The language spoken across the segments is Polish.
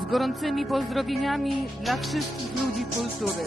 z gorącymi pozdrowieniami dla wszystkich ludzi kultury.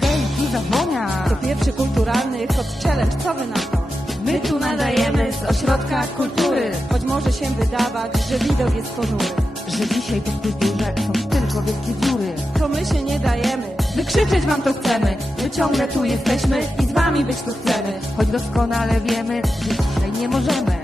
Hej, tu Zawonia! To pierwszy kulturalny Hot Challenge, co wy na to? My tu nadajemy z ośrodka kultury. Choć może się wydawać, że widok jest ponury. Że dzisiaj to w kulturze są tylko wielkie dziury. To my się nie dajemy. Wykrzyczeć wam to chcemy, my ciągle tu jesteśmy i z wami być tu chcemy. Choć doskonale wiemy, że dzisiaj nie możemy,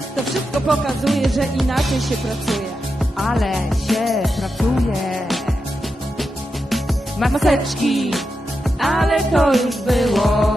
pokazuje, że inaczej się pracuje. ale się pracuje. Maseczki, Ale to już było.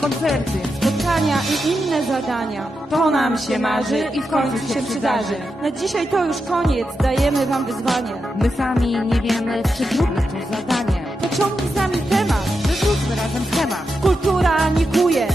koncerty, Spotkania i inne zadania. To nam się marzy i w końcu się przydarzy. Na dzisiaj to już koniec, dajemy wam wyzwanie. my sami nie wiemy, czy trudne to zadanie. Pociągnij z nami temat. Wyrzućmy razem schemat. Kultura nikuje.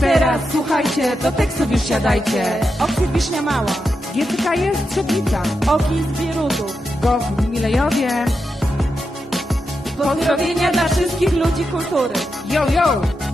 Teraz słuchajcie, do tekstów już siadajcie. Oksyd Wisznia Mała. Gietyka jest Trzebnica, Oki z Bierutów. Goch w Milejowie. Pozdrowienia dla wszystkich ludzi kultury. Yo, yo!